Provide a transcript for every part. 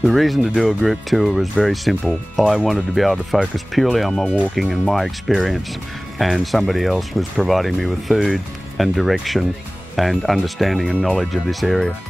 The reason to do a group tour was very simple. I wanted to be able to focus purely on my walking and my experience, and somebody else was providing me with food and direction and understanding and knowledge of this area.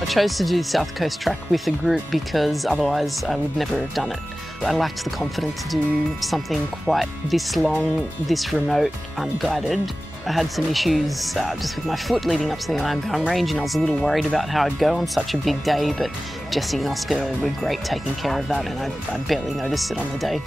I chose to do the South Coast Track with a group because otherwise I would never have done it. I lacked the confidence to do something quite this long, this remote, unguided. I had some issues uh, just with my foot leading up to the Ironbound Range and I was a little worried about how I'd go on such a big day, but Jesse and Oscar were great taking care of that and I, I barely noticed it on the day.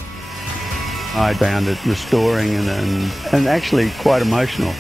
I found it restoring and, and, and actually quite emotional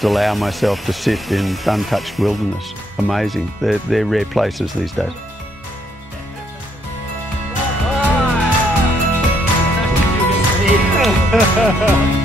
to allow myself to sit in untouched wilderness. Amazing. They're, they're rare places these days.